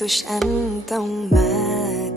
ตัวฉันต้องมา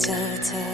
เจอเธอ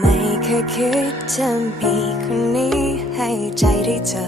ไม่เคยคิดจะมีคนนี้ให้ใจได้เจอ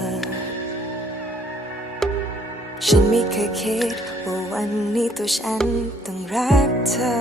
ฉันไม่เคยคิดว่าวันนี้ตัวฉันต้องรักเธอ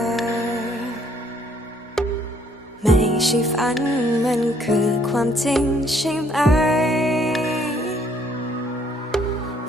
ไม่ใช่ฝันมันคือความจริงใช่ไหม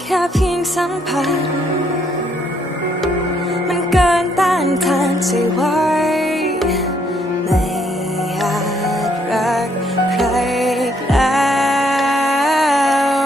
แค่เพียงสัมผัส ทานใจไหวไม่อาจรักใครอีกแล้ว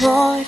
หมด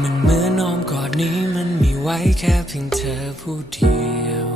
มันเหมือนอ้อมกอดนี้มันมีไว้แค่เพียงเธอผู้เดียว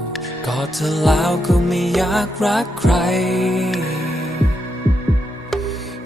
กอดเธอแล้วก็ไม่อยากรักใคร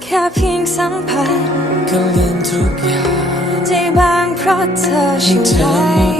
แค่เพียงสัมผัสก็เลือนทุกอย่างใจบางเพราะเธอให้ใช่เธไหอมหมดหัวใ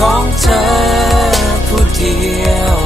ของเธอผู้เดียว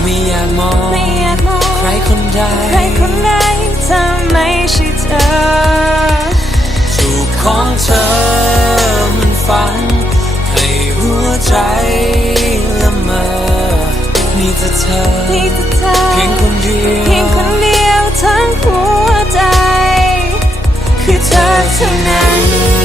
ไม่อยากมองไม่อยากมองใครคนใดใครคนใดถ้าไม่ใช่เธอถูกของเธอมันฝังให้หัวใจละเมอมีแต่เธอมีแต่เธอเพียงคนเดียวเพียงคนเดียวทั้งหัวใจ คือเธอเท่านั้น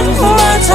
มดทั้งหัวใจ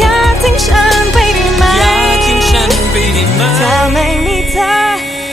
อย่าทิ้งฉันไปได้ไหมอย่าทิ้งฉันไปได้ไหมถ้าไม่มีเธอ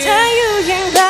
จะอยู่อย่างไร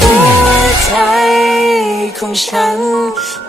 หัวใจของฉัน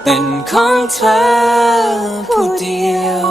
เป็นของเธอผู้เดียว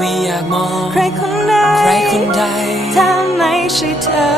ไม่อยากมองไม่อยากมอง ใครคนใดใครคนใดถ้าไม่ใช่เธอ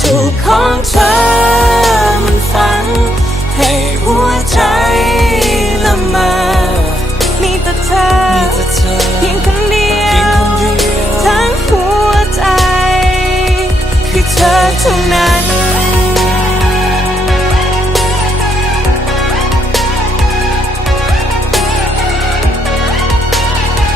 ถูกของเธอมันฝังให้หัวใจ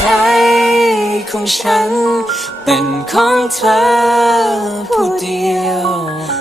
ใจของฉัน เป็นของเธอผู้เดียว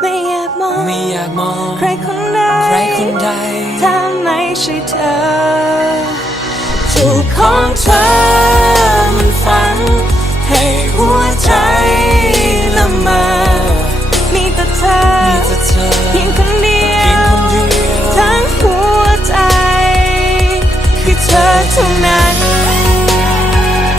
ไม่อยากมองไม่อยากมองใครคนใดใครคนใดถ้าไม่ใช่เธอถูกของเธอมันฝัง